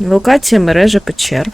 Локація мережа печер.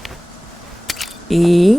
І.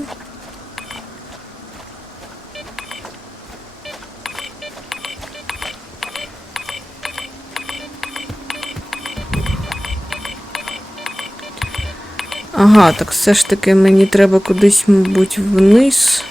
Ага, так все ж таки мені треба кудись, мабуть, вниз.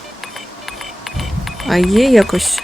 А є якось.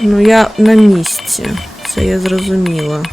Ну, я на місці. Це я зрозуміла.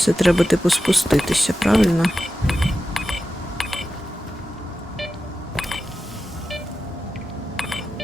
Це треба, типу, спуститися, правильно?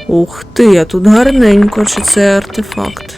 Ух ти, а тут гарненько, чи це артефакт?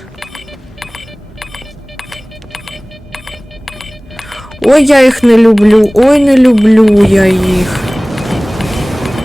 Ой, я їх не люблю, ой, не люблю я їх.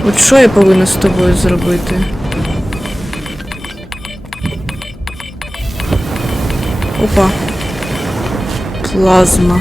От що я повинна з тобою зробити? Опа. Плазма.